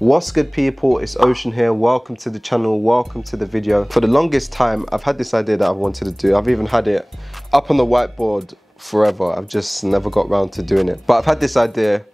What's good people, it's Ocean here, welcome to the channel, welcome to the video. For the longest time, I've had this idea that I've wanted to do. I've even had it up on the whiteboard forever. I've just never got around to doing it. But I've had this idea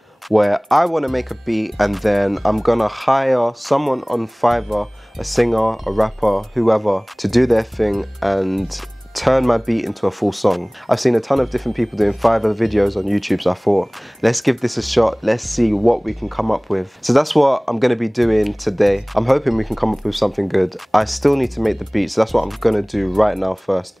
where I want to make a beat and then I'm gonna hire someone on Fiverr, a singer, a rapper, whoever, to do their thing and turn my beat into a full song. I've seen a ton of different people doing Fiverr videos on YouTube, so I thought, let's give this a shot, let's see what we can come up with. So that's what I'm gonna be doing today. I'm hoping we can come up with something good. I still need to make the beat, so that's what I'm gonna do right now first.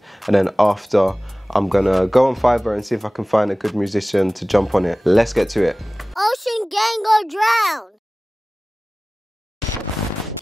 And then after, I'm gonna go on Fiverr and see if I can find a good musician to jump on it. Let's get to it. Ocean gang go drown.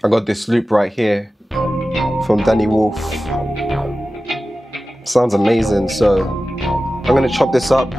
I got this loop right here from Danny Wolf. Sounds amazing, so I'm gonna chop this up,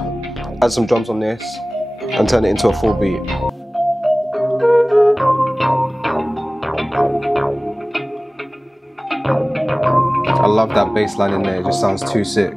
add some drums on this, and turn it into a full beat. I love that bass line in there, it just sounds too sick.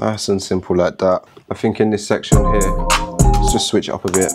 Nice and simple like that. I think in this section here, let's just switch it up a bit.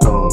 Boom.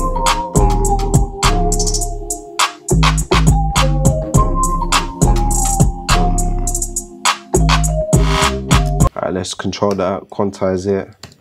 Alright, let's control that, quantize it,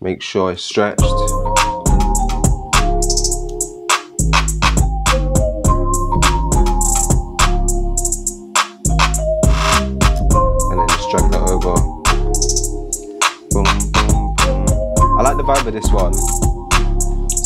make sure it's stretched.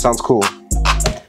Sounds cool.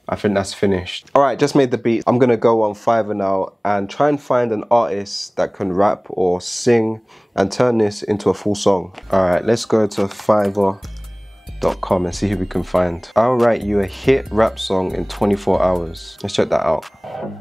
I think that's finished. All right, just made the beat. I'm gonna go on Fiverr now and try and find an artist that can rap or sing and turn this into a full song. All right, let's go to fiverr.com and see who we can find. I'll write you a hit rap song in 24 hours. Let's check that out.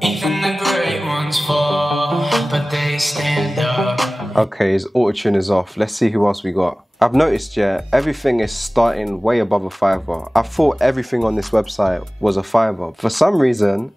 Even the great ones fall, but they stand up. Okay, his auto-tune is off. Let's see who else we got. I've noticed, yeah, everything is starting way above a Fiverr. I thought everything on this website was a Fiverr. For some reason,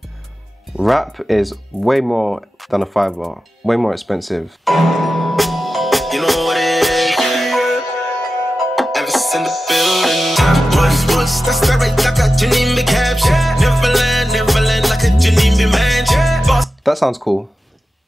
rap is way more than a Fiverr, way more expensive. You know what it is, yeah. Elvis in the building. What's what's that's the right like a Janine be caption. Neverland, Neverland like a Janine mansion. That sounds cool.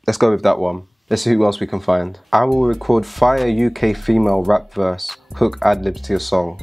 Let's go with that one. Let's see who else we can find. I will record fire UK female rap verse, hook ad libs to your song.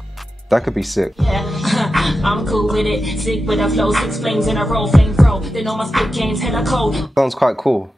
That could be sick. I'm cool with it. Sick with a flow, six flames in a row, flame throw. They know my spit game's hella cold. Sounds quite cool.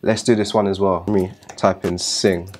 Let's do this one as well. Let me type in sing.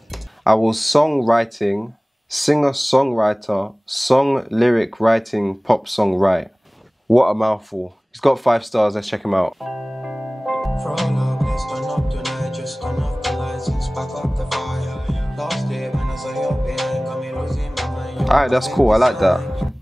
I will songwriting, singer songwriter, song lyric writing, pop song write. What a mouthful. He's got five stars. Let's check him out. From Alright, that's cool. I like that.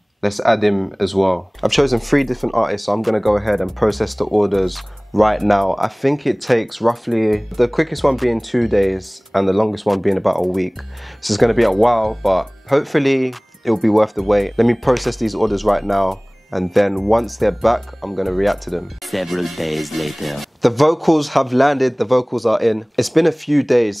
Let's add him as well. I've chosen three different artists, so I'm gonna go ahead and process the orders right now. I think it takes roughly the quickest one being two days and the longest one being about a week. So it's gonna be a while, but hopefully it'll be worth the wait. Let me process these orders right now and then once they're back, I'm gonna react to them. Several days later. The vocals have landed, the vocals are in. It's been a few days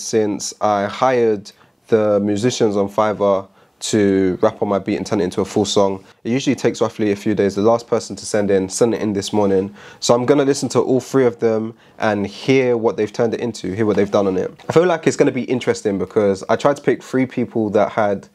since I hired the musicians on Fiverr to rap on my beat and turn it into a full song. It usually takes roughly a few days. The last person to send in, sent it in this morning. So I'm gonna listen to all three of them and hear what they've turned it into, hear what they've done on it. I feel like it's gonna be interesting because I tried to pick three people that had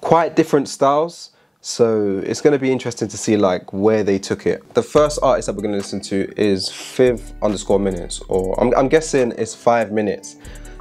quite different styles. So it's to be interesting to see like where they took it. The first artist that we're to listen to is Fiv underscore minutes, or I'm, I'm guessing it's five minutes.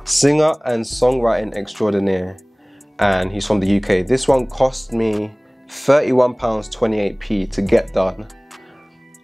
Singer and songwriting extraordinaire, and he's from the UK. This one cost me £31.28p to get done.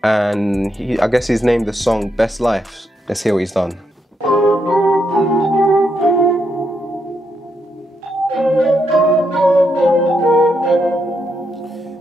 And he, I guess he's named the song Best Life. Let's hear what he's done.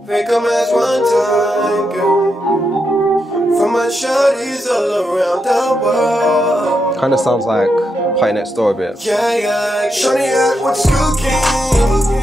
Make a mess one time, girl. For my shorties all around the world. Kind of sounds like Party Next Door a bit. Yeah, yeah. Shawty with cooking.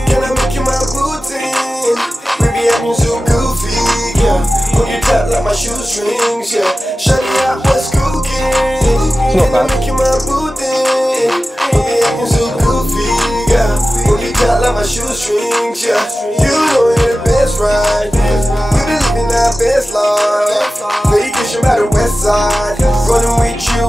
Can I make you my routine? Baby, I'm so goofy, yeah. Hold you tight like my shoestrings, yeah. Shawty with cooking. not Can I bad. make you my routine? Baby, I'm so goofy, yeah. Hold you tight like my shoestrings, yeah. You know you're the best, right? We been living our best life. Vacation by the west side. Running with you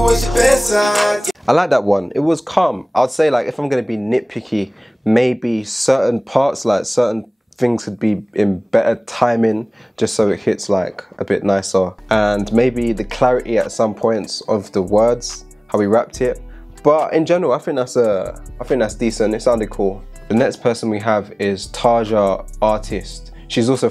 was the best side. I like that one. It was calm. I'd say like if I'm gonna be nitpicky, maybe certain parts, like certain things could be in better timing just so it hits like a bit nicer. And maybe the clarity at some points of the words, how we rapped it. But in general, I think that's a I think that's decent. It sounded cool. The next person we have is Taja Artist. She's also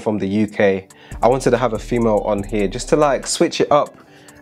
from the UK. I wanted to have a female on here just to like switch it up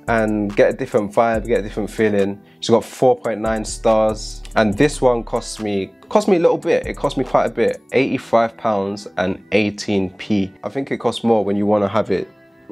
and get a different vibe, get a different feeling. She's got 4.9 stars, and this one cost me cost me a little bit. It cost me quite a bit, 85 pounds and 18p. I think it costs more when you want to have it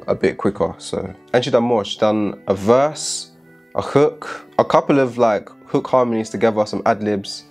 a bit quicker. So, and she done more. She done a verse, a hook, a couple of like hook harmonies together, some ad libs,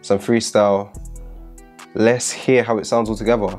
some freestyle. Let's hear how it sounds all together.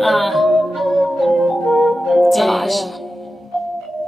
Uh. Dash.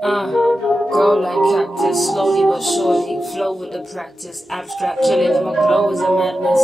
Uh. Grow like cactus, slowly but surely. Flow with the practice. Abstract killing, my glow is a madness.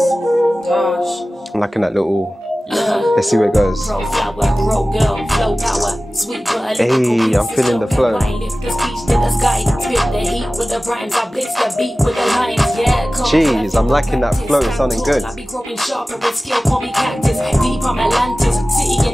Gosh. I'm liking that little. Let's see where it goes. Grow flower, grow girl, flow power, sweet butter. Hey, I'm feeling the flow. Lift the speech to the sky, spit the heat with the rhymes. I blitz the beat with the lines, yeah. come Jeez, I'm liking that flow, it's sounding good.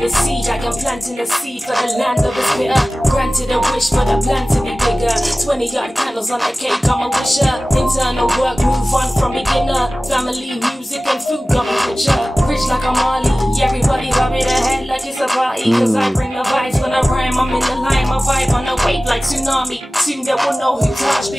The siege. I am planting the seed for the land of the spitter. Granted a wish for the plan to be bigger. 20 yard candles on the cake, I'm a wisher. Internal work, move on from beginner. Family, music, and food got me richer. Rich like a Marley, everybody bob it ahead like it's a party. Cause I bring the vibes when I rhyme. I'm in the line, my vibe on the wave like tsunami. Soon they will know who touched me.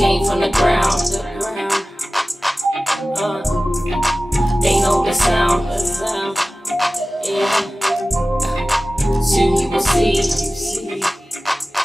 Came from the ground. Uh, they know the sound. Will see.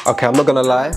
Okay, I'm not gonna lie.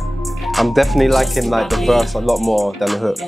I'm definitely liking like the verse a lot more than the hook.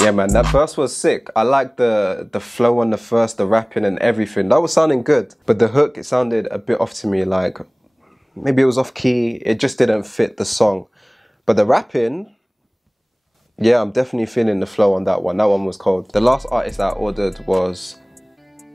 Yeah, man, that verse was sick. I like the the flow on the first, the rapping and everything. That was sounding good. But the hook, it sounded a bit off to me. Like maybe it was off key. It just didn't fit the song. But the rapping, yeah, I'm definitely feeling the flow on that one. That one was cold. The last artist I ordered was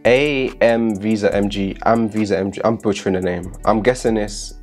AM Visa MG. Am Visa MG. I'm butchering the name. I'm guessing it's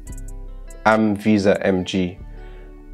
Am Visa MG.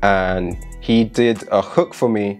And he did a hook for me.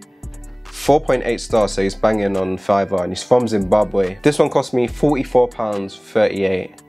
4.8 stars, so he's banging on Fiverr and he's from Zimbabwe. This one cost me £44.38.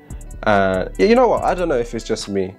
And yeah, you know what? I don't know if it's just me.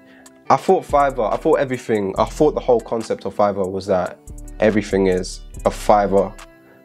I thought Fiverr, I thought everything, I thought the whole concept of Fiverr was that everything is a fiver.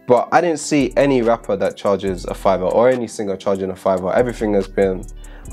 But I didn't see any rapper that charges a fiver or any singer charging a fiver. Everything has been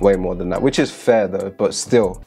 way more than that, which is fair though, but still.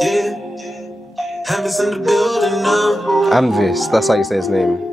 Yeah, in. Amvis, that's how you say his name.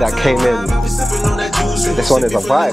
That came in. This one is a vibe.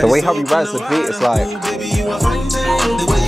The way how he writes the beat is like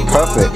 perfect.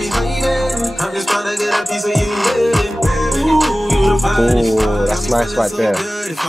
Ooh, that's nice right there. It's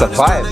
a vibe.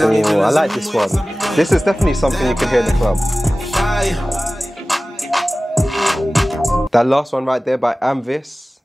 Ooh, I like this one. This is definitely something you can hear in the club. That last one right there by Amvis,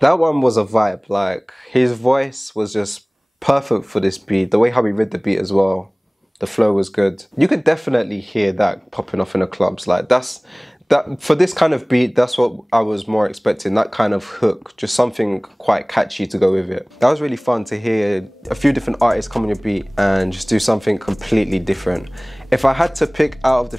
that one was a vibe. Like his voice was just perfect for this beat. The way how he read the beat as well, the flow was good. You could definitely hear that popping off in the clubs. Like that's that for this kind of beat, that's what I was more expecting. That kind of hook, just something quite catchy to go with it. That was really fun to hear a few different artists come on your beat and just do something completely different. If I had to pick out of the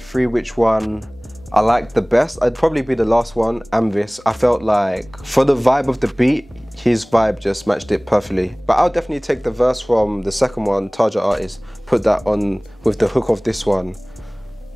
three which one I liked the best, I'd probably be the last one, Amvis. I felt like for the vibe of the beat, his vibe just matched it perfectly. But I'll definitely take the verse from the second one, Target Artist, put that on with the hook of this one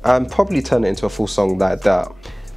and probably turn it into a full song like that.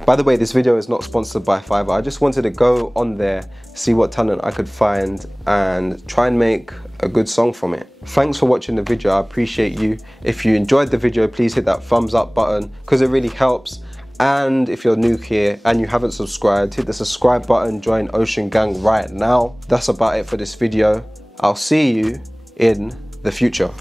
By the way, this video is not sponsored by Fiverr. I just wanted to go on there, see what talent I could find and try and make a good song from it. Thanks for watching the video, I appreciate you. If you enjoyed the video, please hit that thumbs up button because it really helps. And if you're new here and you haven't subscribed, hit the subscribe button, join Ocean Gang right now. That's about it for this video. I'll see you in the future.